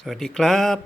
สวัสดีครับ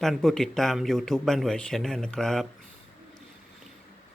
ท่านผู้ติดตาม YouTube บ้านหวยชแนลนะครับ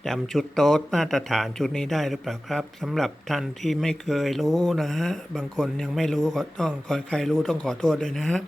จำชุดโต๊ดมาตรฐานชุดนี้ได้หรือเปล่าครับสำหรับท่านที่ไม่เคยรู้นะฮะ บางคนยังไม่รู้ก็ต้องคอยใครรู้ต้องขอโทษด้วยนะฮะ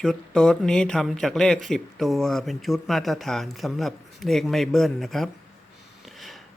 ชุดโต๊ดนี้ทำจากเลข 10 ตัวเป็นชุดมาตรฐานสำหรับเลขไม่เบิ้ลนะครับ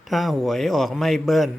ถ้าหวยออกไม่เบิ้ล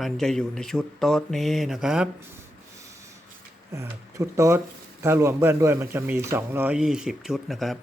มันจะอยู่ในชุดโต๊ดนี้นะครับ ชุดโต๊ดถ้ารวมเบิ้ลด้วยมันจะมี 220 ชุดนะครับ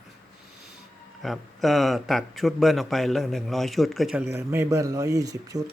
ครับก็ตัดชุดเบิ้ลออกไปเรื่อง100ชุดก็จะเหลือไม่เบิ้ล120ชุด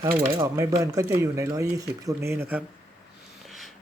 ถ้าหวยออกไม่เบิ้ลก็จะอยู่ใน120ชุดนี้นะครับ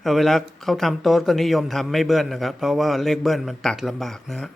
เอาเวลาเขาทำโต๊ดก็นิยมทำไม่เบิ้ลนะครับ เพราะว่าเลขเบิ้ลมันตัดลำบากนะฮะ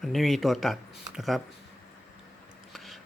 มันไม่มีตัวตัดนะครับ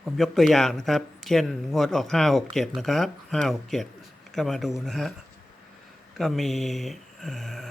ผมยกตัวอย่างนะครับ เช่นงวดออก567นะครับ567ก็มาดูนะฮะก็มี เอ่อ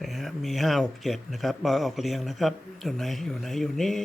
นี่ฮะมีห้าหกเจ็ดนะครับบอยออกเรียงนะครับ อยู่ไหนอยู่ไหนอยู่นี่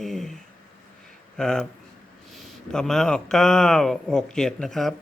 ครับต่อมาออกเก้าหกเจ็ดนะครับ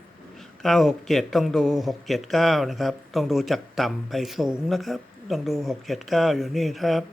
เก้าหกเจ็ดต้องดูหกเจ็ดเก้านะครับ ต้องดูจากต่ำไปสูงนะครับ ต้องดูหกเจ็ดเก้าอยู่นี่ครับ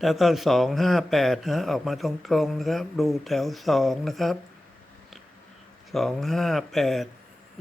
แล้วก็สองห้าแปดนะออกมาตรงๆนะครับ ดูแถวสองนะครับสองห้าแปด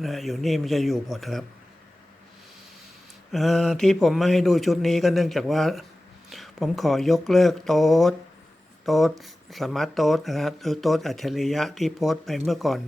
นะอยู่นี่มันจะอยู่หมดครับ ที่ผมไม่ให้ดูชุดนี้ก็เนื่องจากว่า ผมขอยกเลิกโต๊ดโต๊ดสมาร์ทโต๊ดนะครับหรือโต๊ดอัจฉริยะที่โพสต์ไปเมื่อก่อน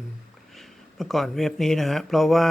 เมื่อก่อนเว็บนี้นะฮะเพราะว่า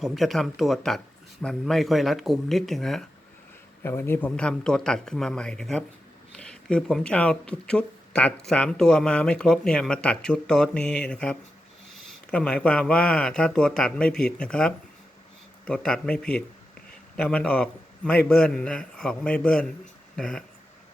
ผมจะทำตัวตัดมันไม่ค่อยรัดกลุ่มนิดนึงฮะแต่วันนี้ผมทำตัวตัดขึ้นมาใหม่นะครับ คือผมจะเอาชุดตัดสามตัวมาไม่ครบเนี่ยมาตัดชุดโต๊ดนี้นะครับ ก็หมายความว่าถ้าตัวตัดไม่ผิดนะครับ ตัวตัดไม่ผิด แล้วมันออกไม่เบิ้ลนะออกไม่เบิ้ลนะฮะ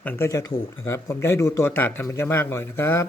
มันก็จะถูกนะครับ ผมจะให้ดูตัวตัดนะมันจะมากหน่อยนะครับ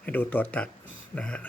ให้ดูตัวตัดนะฮะ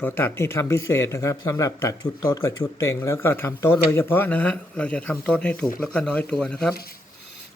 ตัวตัดนี่ทำพิเศษนะครับสำหรับตัดชุดโต๊ดกับชุดเต็ง แล้วก็ทำโต๊ดโดยเฉพาะนะฮะเราจะทำโต๊ดให้ถูกแล้วก็น้อยตัวนะครับ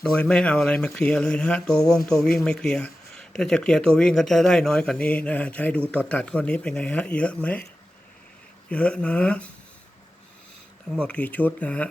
โดยไม่เอาอะไรมาเคลียร์เลยนะฮะตัววงตัววิ่งไม่เคลียร์ถ้าจะเคลียร์ตัววิ่งก็จะได้น้อยกว่านี้นะใช้ดูตัวตัดคนนี้เป็นไงฮะเยอะไหมเยอะนะ ทั้งหมดกี่ชุดนะฮะ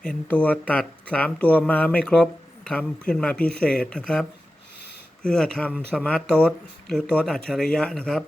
เป็นตัวตัดสามตัวมาไม่ครบทำขึ้นมาพิเศษนะครับ เพื่อทำสมาร์ตโต๊ดหรือโต๊ดอัจฉริยะนะครับ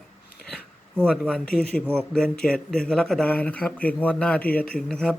งวดวันที่ 16 เดือน 7 เดือนกรกฎานะครับ คืองวดหน้าที่จะถึงนะครับ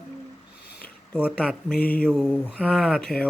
ตัวตัดมีอยู่ 5 แถว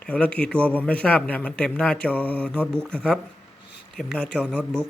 แถวละกี่ตัวผมไม่ทราบเนี่ยมันเต็มหน้าจอโน้ตบุ๊กนะครับ เต็มหน้าจอโน้ตบุ๊ก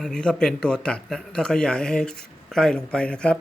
อันนี้ก็เป็นตัวตัดนะถ้าขยายให้ใกล้ลงไปนะครับ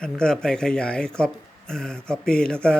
อันก็ไปขยายคอปอ่า copy แล้วก็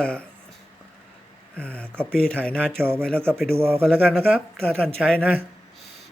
อ่า copy ถ่ายหน้าจอไว้แล้วก็ไปดูเอากันแล้วกันนะครับ ถ้าท่านใช้นะ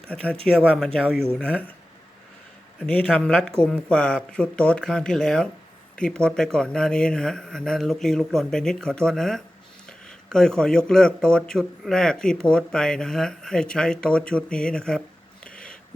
ถ้าถ้าเชื่อว่ามันจะเอาอยู่นะ อันนี้ทำรัดกลุ่มกว่าชุดโต๊ดครั้งที่แล้ว ที่โพสไปก่อนหน้านี้นะฮะอันนั้นลุกลี้ลุกลนไปนิดขอโทษนะก็ขอยกเลิกโต๊ดชุดแรกที่โพสไปนะฮะให้ใช้โต๊ดชุดนี้นะครับ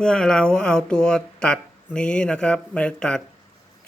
มื่อเราเอาตัวตัดนี้นะครับมาตัด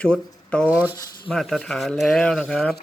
ชุดโต๊ดมาตรฐานแล้วนะครับ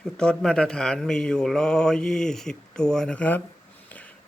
ชุดโต๊ดมาตรฐานมีอยู่ร้อยี่สิบตัวนะครับ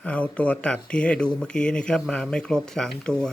เอาตัวตัดที่ให้ดูเมื่อกี้นะครับ มาไม่ครบสามตัว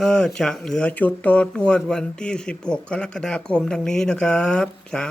ก็จะเหลือชุดโต๊ดงวดวันที่16กกรกฎาคมดังนี้นะครับ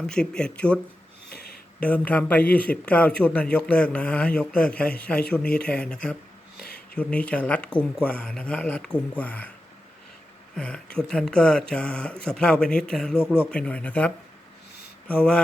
31ชุด เดิมทำไป29ชุดนั้นยกเลิกนะ ยกเลิกใช้ใช้ชุดนี้แทนนะครับ ชุดนี้จะรัดกุมกว่านะครับรัดกุมกว่าชุดนั้นก็จะสะเพร่าไปนิดนะลวกๆไปหน่อยนะครับ เพราะว่า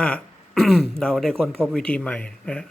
เราได้ค้นพบวิธีใหม่นะ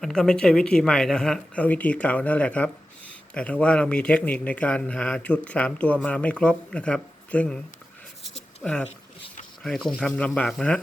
มันก็ไม่ใช่วิธีใหม่นะฮะก็วิธีเก่านั่นแหละครับ แต่ถ้าว่าเรามีเทคนิคในการหาชุดสามตัวมาไม่ครบนะครับ ซึ่งใครคงทำลำบากนะฮะ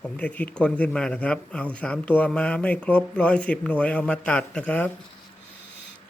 ผมได้คิดค้นขึ้นมานะครับ เอาสามตัวมาไม่ครบร้อยสิบหน่วยเอามาตัดนะครับ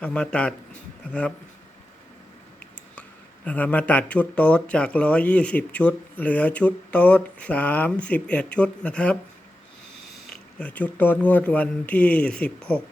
เอามาตัดนะครับนะครับมาตัดชุดโต๊ดจากร้อยี่สิบชุด เหลือชุดโต๊ดสามสิบเอ็ดชุดนะครับเหลือชุดโต๊ดงวดวันที่สิบหก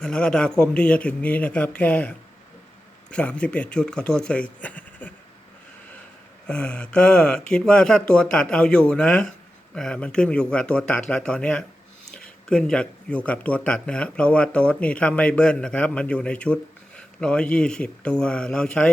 กรกฎาคมที่จะถึงนี้นะครับ แค่สามสิบเอ็ดชุดขอโทษสื่อก็คิดว่าถ้าตัวตัดเอาอยู่นะมันขึ้นอยู่กับตัวตัดแล้วตอนเนี้ย ขึ้นจากอยู่กับตัวตัดนะฮะเพราะว่าโต๊ดนี่ถ้าไม่เบิ้ลนะครับ มันอยู่ในชุดร้อยยี่สิบตัว เราใช้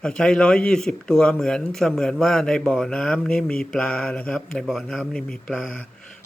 เราใช้ร้อยยี่สิบตัวเหมือนเสมือนว่าในบ่อน้ำนี่มีปลานะครับ ในบ่อน้ำนี่มีปลา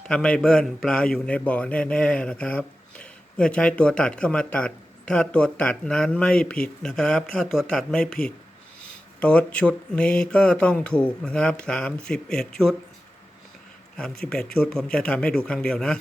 ถ้าไม่เบิ้ลปลาอยู่ในบ่อแน่ ๆนะครับ เมื่อใช้ตัวตัดเข้ามาตัด ถ้าตัวตัดนั้นไม่ผิดนะครับ ถ้าตัวตัดไม่ผิด โต๊ดชุดนี้ก็ต้องถูกนะครับสามสิบเอ็ดชุดสามสิบเอ็ดชุด ผมจะทำให้ดูครั้งเดียวนะ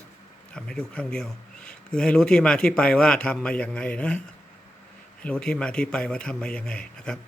ทำให้ดูครั้งเดียว คือให้รู้ที่มาที่ไปว่าทำมาอย่างไงนะ ให้รู้ที่มาที่ไปว่าทำมาอยังไงนะครับ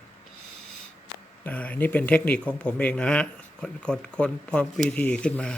อ่าอันนี้เป็นเทคนิคของผมเองนะฮะคนคนคนพอวิธีขึ้นมา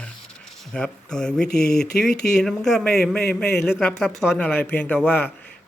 นะครับ โดยวิธีที่วิธีนั้นมันก็ไม่ไม่ไม่ลึกลับซับซ้อนอะไรเพียงแต่ว่า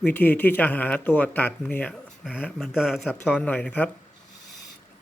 วิธีที่จะหาตัวตัดเนี่ยนะฮะมันก็ซับซ้อนหน่อยนะครับ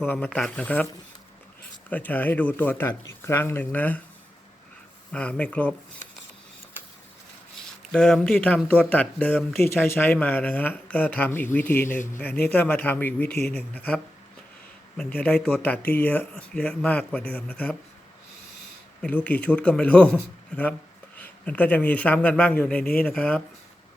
ตัวมาตัดนะครับ ก็จะให้ดูตัวตัดอีกครั้งหนึ่งนะมาไม่ครบ เดิมที่ทำตัวตัดเดิมที่ใช้ใช้มานะฮะก็ทำอีกวิธีหนึ่ง อันนี้ก็มาทำอีกวิธีหนึ่งนะครับ มันจะได้ตัวตัดที่เยอะเยอะมากกว่าเดิมนะครับ ไม่รู้กี่ชุดก็ไม่รู้นะครับ มันก็จะมีซ้ำกันบ้างอยู่ในนี้นะครับ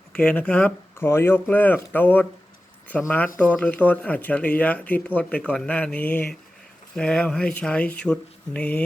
โอเคนะครับ ขอยกเลิกโต๊ดสมาร์ตโต๊ดหรือโต๊ดอัจฉริยะที่โพสต์ไปก่อนหน้านี้ แล้วให้ใช้ชุดนี้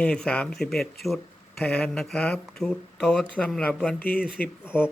31 ชุด แทนนะครับ ชุดโต๊ดสำหรับวันที่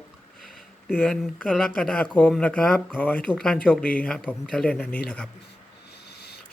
16 เดือนกรกฎาคมนะครับ ขอให้ทุกท่านโชคดีครับ ผมจะเล่นอันนี้แหละครับ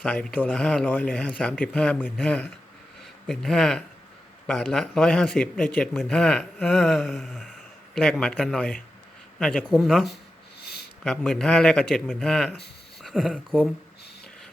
ใส่ไปตัวละ 500 เลยฮะ35หมื่นห้าเป็นห้าบาทละ150ได้75,000อ่นห้าแลกหมัดกันหน่อย น่าจะคุ้มเนาะครับหมื่นห้าแลกกับเจ็ดหมื่นห้าคุ้ม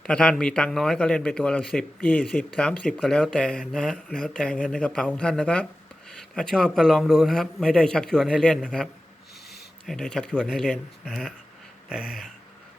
ถ้าท่านมีตังน้อยก็เล่นไปตัวละสิบยี่สิบสามสิบก็แล้วแต่นะแล้วแต่เงินในกระเป๋าของท่านนะครับ ถ้าชอบก็ลองดูนะครับ ไม่ได้ชักชวนให้เล่นนะครับไม่ได้ชักชวนให้เล่นนะฮะแต่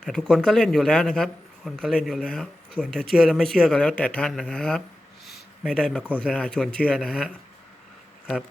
แต่ทุกคนก็เล่นอยู่แล้วนะครับ คนก็เล่นอยู่แล้ว ส่วนจะเชื่อหรือไม่เชื่อก็แล้วแต่ท่านนะครับ ไม่ได้มาโฆษณาชวนเชื่อนะฮะครับ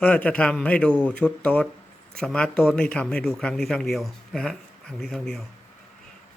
ก็จะทำให้ดูชุดโต๊ดสมาร์ทโต๊ดนี่ทำให้ดูครั้งนี้ครั้งเดียวนะฮะครั้งนี้ครั้งเดียว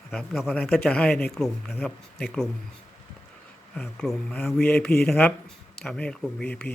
นะครับแล้วก็นั้นก็จะให้ในกลุ่มนะครับ ในกลุ่มกลุ่ม VIP นะครับทำให้กลุ่ม VIP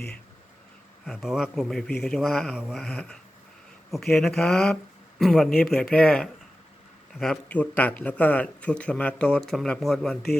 อ่าเพราะว่ากลุ่ม VIP ก็จะว่าเอาว่าฮะโอเคนะครับ วันนี้เผยแพร่นะครับชุดตัดแล้วก็ชุดสมาโตสำหรับงวดวันที่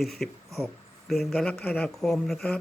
16 เดือนกรกฎาคมนะครับ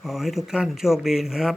ขอให้ทุกท่านโชคดีนะครับ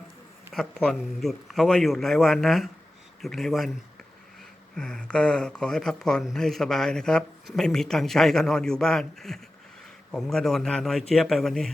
พักผ่อนหยุดเขาว่าหยุดหลายวันนะ หยุดหลายวัน ก็ขอให้พักผ่อนให้สบายนะครับ ไม่มีตังค์ใช้ก็นอนอยู่บ้าน ผมก็โดนหานอยเจี๊ยบไปวันนี้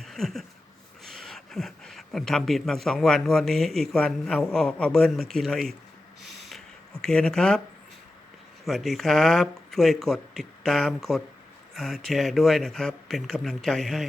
มันทำผิดมาสองวันวันนี้ อีกวันเอาออกเอาเบิ้ลมากินเราอีก โอเคนะครับ สวัสดีครับ ช่วยกดติดตามกดแชร์ด้วยนะครับ เป็นกำลังใจให้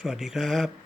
สวัสดีครับ